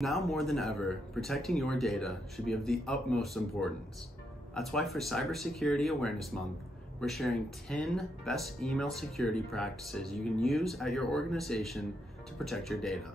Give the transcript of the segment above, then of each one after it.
Now more than ever, protecting your data should be of the utmost importance. That's why for Cybersecurity Awareness Month, we're sharing 10 best email security practices you can use at your organization to protect your data.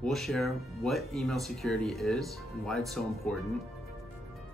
We'll share what email security is and why it's so important,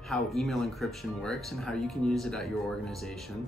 how email encryption works and how you can use it at your organization.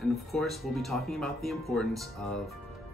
And of course, we'll be talking about the importance of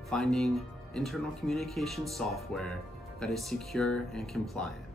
finding internal communication software that is secure and compliant.